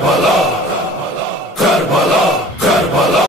Kerbala Kerbala Kerbala.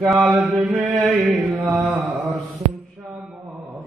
Kalbimi eylersin şama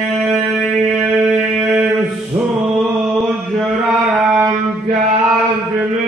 Tasarıyım su cürerem Kalbimi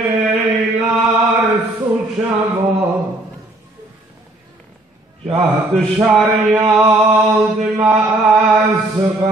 شهد شریاد معصبر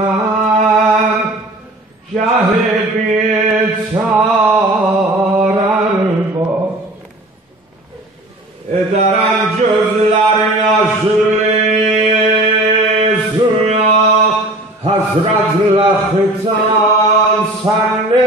شه با درم جز لریا سویا حضرت لختان سان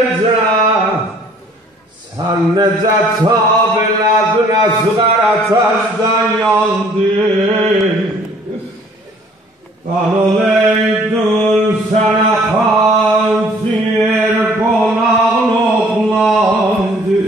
sen nece Sen nece tabiledin asgar ateşten yandın? Ben oleydun sana hanfir konaklıklandı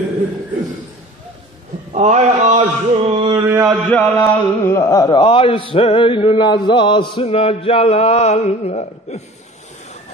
Ay aşur ya celaller Ay seynün azasına celaller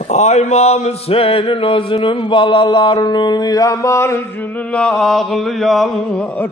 Ay İmam Hüseyin'in özünün balalarının yaman gülüne ağlayanlar.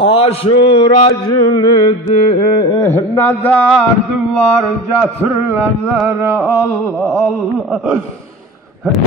Aşura günüdür ne derdim var getirler Allah Allah.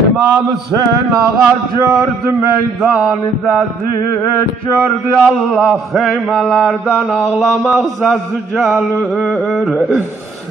İmam Hüseyin ağa gördü meydanı dedi Gördü Allah heymelerden ağlamak sesi gelir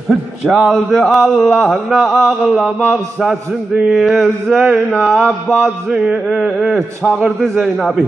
Gəldi Allah nə ağlamaq səsindir Zeynəb bacı e, e, çağırdı Zeynəbi.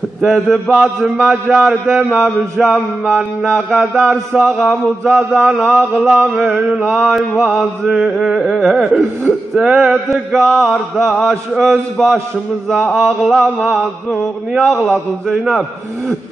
Dedi bacım əgər deməmişəm mən nə qədər sağam ucadan ağlamayın ay bacı Dedi qardaş öz başımıza ağlamadıq Niyə ağladın Zeynəb?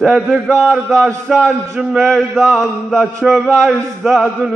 Dedi qardaş sən ki meydanda kömək istədin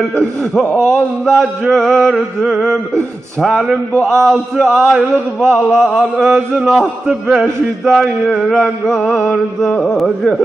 Hüseyin Onda gördüm sənin bu altı aylıq balan özün attı beşiden yere kardeş.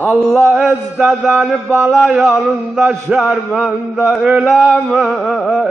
Allah ezdedeni bala yanında şermende öleme,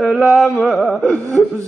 öleme.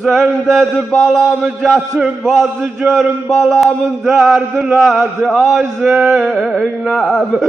Sen dedi balamı getir bazı görün balamın derdi nedir? Ay Zeynep,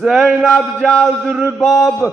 Zeynep geldi rübab,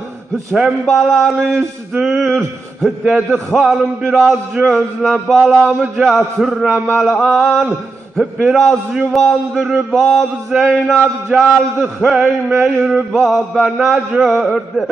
sen balanı istir. Dedi hanım biraz gözle balamı getirem an. Biraz yuvandı rübab Zeynep geldi heymeyi rübaba ne gördü?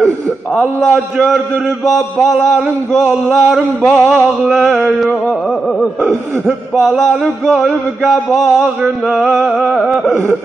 Allah gördü rübab balanın kollarını bağlıyor. Balanı koyup kabağına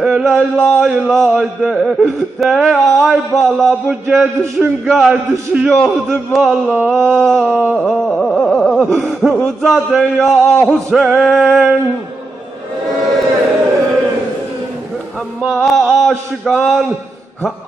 Ele lay lay de. De ay bala bu gedişin kaydışı yoktu bala. Uca de ya Hüseyin Ama aşıkan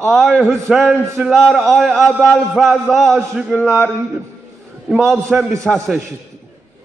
ay Hüseyinçiler, ay Əbəl Fəz aşıqlar. İmam Hüseyin bir səs eşitdi.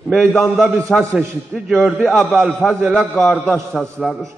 Meydanda bir səs eşitdi. Gördü Əbəl Fəz elə qardaş səslənir.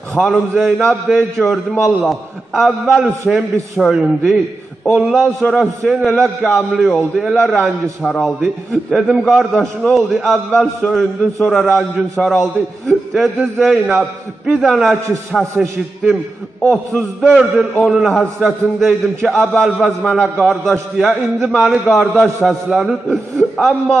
Xanım Zeynəb deyir, gördüm Allah. Əvvəl Hüseyin bir söyündü. Ondan sonra Hüseyin elə qəmli oldu, elə rəngi saraldı. Dedim, qardaş, nə oldu? Əvvəl söyündün, sonra rəngin saraldı. Dedi Zeynəb, bir dənə ki səs eşitdim. 34 il onun həsrətindeydim ki, Əbəlvəz mənə qardaş deyə. İndi məni qardaş səslənir. Amma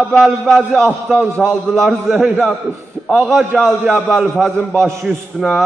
Əbəlvəzi atdan saldılar Zeynəb. Ağa gəldi Əbəlfəzin başı üstünə.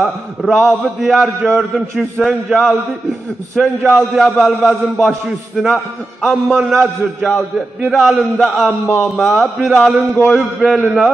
Ravi deyər gördüm ki, Hüseyin gəldi. Hüseyin gəldi Əbəlvəzin başı üstünə. Amma nə cür gəldi? Bir əlində əmmamə, bir əlin qoyub belinə.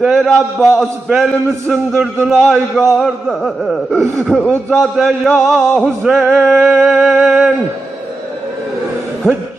Deyir Abbas, belimi sındırdın ay qardaş. Uca de ya Hüseyin.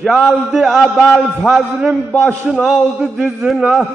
Geldi Ebel Fazl'ın başını aldı dizine.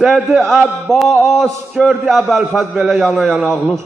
Dedi Abbas gördü Ebel Fazl böyle yana yana ağlır.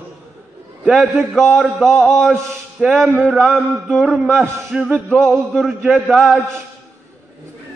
Dedi kardeş demirəm dur məşribi doldur gedək.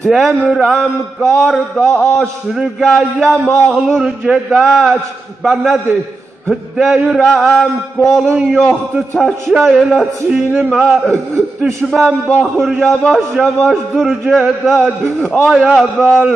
Demirəm qardaş rüqəyyəm ağlır gedək. Ben nədir? Deyirəm qolun yoxdur təkyə elə çiynimə Düşmən baxır yavaş yavaş dur gedək Ay əvvəl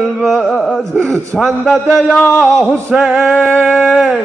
səndə də ya Hüseyin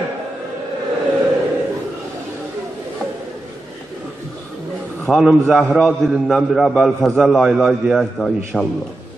Xanım Zəhra dilindən bir əvvəl fəzə laylay deyək də inşallah